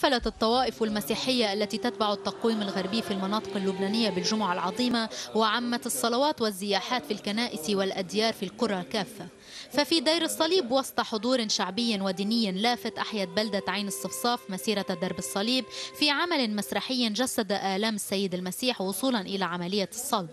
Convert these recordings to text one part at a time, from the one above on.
احتفلت الطوائف المسيحية التي تتبع التقويم الغربي في المناطق اللبنانية بالجمعة العظيمة وعمت الصلوات والزياحات في الكنائس والأديار في القرى كافة ففي دير الصليب وسط حضور شعبي وديني لافت أحيت بلدة عين الصفصاف مسيرة درب الصليب في عمل مسرحي جسد آلام السيد المسيح وصولا إلى عملية الصلب.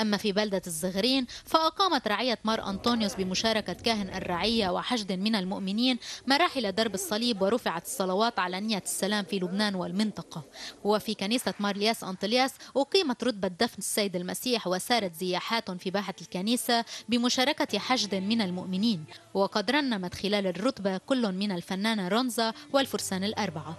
أما في بلدة الزغرين فأقامت رعية مار أنطونيوس بمشاركة كاهن الرعية وحشد من المؤمنين مراحل درب الصليب ورفعت الصلوات على نية السلام. في لبنان والمنطقة. وفي كنيسة مارلياس أنطلياس أقيمت رتبة دفن السيد المسيح وسارت زياحات في باحة الكنيسة بمشاركة حشد من المؤمنين. وقد رنمت خلال الرتبة كل من الفنانة رونزا والفرسان الأربعة.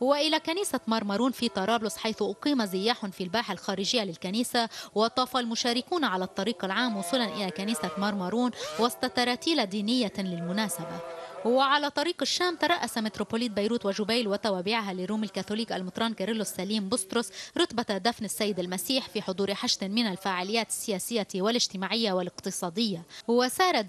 وإلى كنيسة مرمرون في طرابلس حيث أقيم زياح في الباحة الخارجية للكنيسة وطاف المشاركون على الطريق العام وصولا إلى كنيسة مرمرون وسط تراتيل دينية للمناسبة. وعلى طريق الشام ترأس متروبوليت بيروت وجبيل وتوابعها لروم الكاثوليك المطران كيرلس سليم بسطرس رتبة دفن السيد المسيح في حضور حشد من الفعاليات السياسية والاجتماعية والاقتصادية. وسارت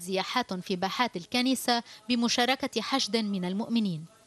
زياحات في باحات الكنيسة بمشاركة حشد من المؤمنين.